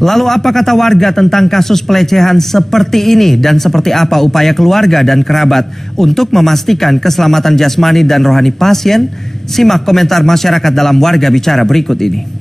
Lalu apa kata warga tentang kasus pelecehan seperti ini dan seperti apa upaya keluarga dan kerabat untuk memastikan keselamatan jasmani dan rohani pasien? Simak komentar masyarakat dalam warga bicara berikut ini.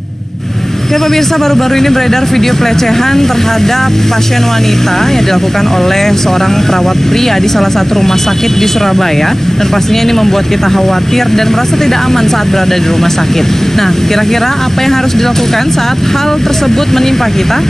Ya pemirsa baru-baru ini beredar video pelecehan terhadap pasien wanita yang dilakukan oleh seorang perawat pria di salah satu rumah sakit di Surabaya dan pastinya ini membuat kita khawatir dan merasa tidak aman saat berada di rumah sakit. Nah, kira-kira apa yang harus dilakukan saat hal tersebut menimpa kita?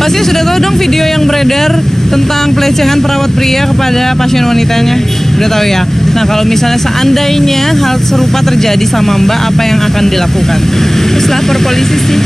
Pasti sudah tahu dong video yang beredar tentang pelecehan perawat pria kepada pasien wanitanya. Sudah tahu ya. Nah kalau misalnya seandainya hal serupa terjadi sama Mbak, apa yang akan dilakukan? Terus lapor polisi sih.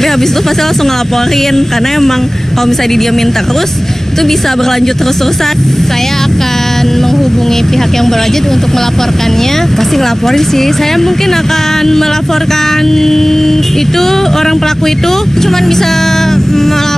Tapi habis itu pasti langsung ngelaporin karena emang kalau misalnya didiamin terus itu bisa berlanjut terus-terusan. Saya akan menghubungi pihak yang berwajib untuk melaporkannya. Pasti ngelaporin sih. Saya mungkin akan melaporkan itu orang pelaku itu cuman bisa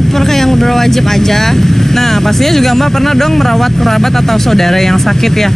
melapor ke yang berwajib aja. Nah, pastinya juga Mbak pernah dong merawat kerabat atau saudara yang sakit ya.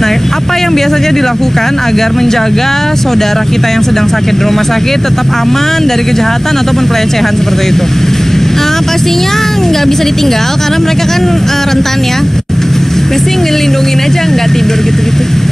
Nah, apa yang biasanya dilakukan agar menjaga saudara kita yang sedang sakit di rumah sakit tetap aman dari kejahatan ataupun pelecehan seperti itu? Uh, pastinya nggak bisa ditinggal karena mereka kan uh, rentan ya. Pasti ngelindungin aja nggak tidur gitu-gitu.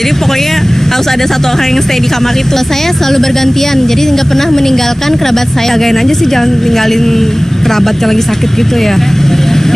Jadi pokoknya harus ada satu orang yang stay di kamar itu. Saya selalu bergantian, jadi nggak pernah meninggalkan kerabat saya. Jagain aja sih jangan tinggalin kerabat yang lagi sakit gitu ya.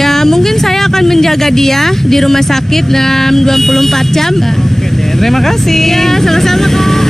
Ya mungkin saya akan menjaga dia di rumah sakit dalam 24 jam. Oke deh, terima kasih. Ya sama-sama kak.